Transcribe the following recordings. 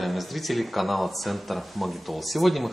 Уважаемые зрители канала Центр Магнитол. Сегодня мы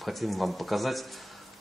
хотим вам показать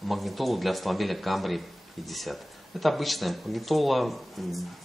магнитолу для автомобиля Camry 50. Это обычная магнитола,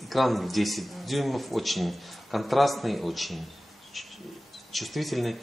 экран 10 дюймов, очень контрастный, очень чувствительный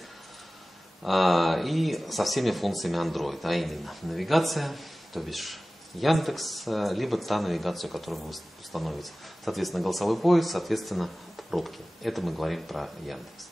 а, и со всеми функциями Android, а именно навигация, то бишь Яндекс, э, либо та навигацию, которую вы установите. Соответственно, голосовой поиск, соответственно, пробки. Это мы говорим про Яндекс.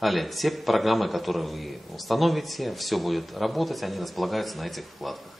Далее, все программы, которые вы установите, все будет работать, они располагаются на этих вкладках.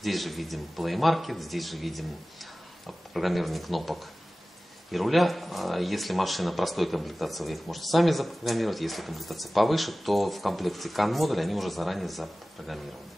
Здесь же видим Play Market, здесь же видим программирование кнопок и руля. А если машина простой комплектации, вы их можете сами запрограммировать. Если комплектация повыше, то в комплекте CAN модуль они уже заранее запрограммированы.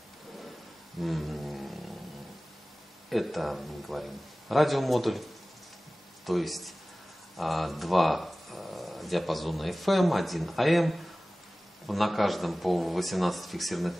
Это, мы говорим, радиомодуль, то есть а, два а, диапазона FM, один AM, на каждом по 18 фиксированных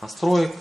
настроек.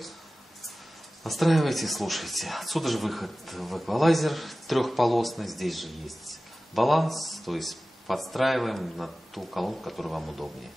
Настраивайте, слушайте. Отсюда же выход в эквалайзер трехполосный. Здесь же есть баланс, то есть подстраиваем на ту колонку, которая вам удобнее.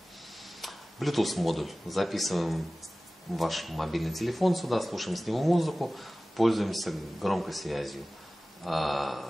Bluetooth модуль. Записываем ваш мобильный телефон сюда, слушаем с него музыку, пользуемся громкой связью. А,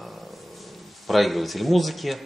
проигрыватель музыки,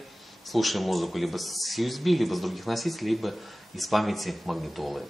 слушаем музыку либо с USB, либо с других носителей, либо из памяти магнитолы.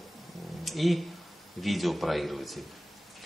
И видеопроигрыватель.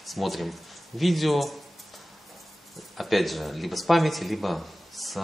Смотрим видео, опять же, либо с памяти, либо с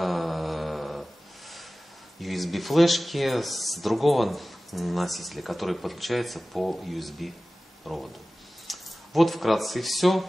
USB флешки, с другого носителя, который подключается по USB проводу. Вот вкратце и все.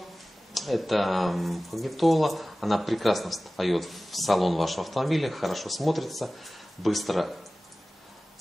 Это магнитола. Она прекрасно встает в салон вашего автомобиля, хорошо смотрится, быстро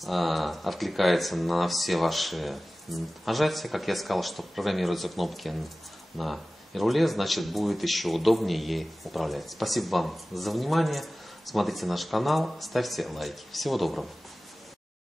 э, откликается на все ваши нажатия. Как я сказал, что программируются кнопки на руле, значит будет еще удобнее ей управлять. Спасибо вам за внимание. Смотрите наш канал, ставьте лайки. Всего доброго.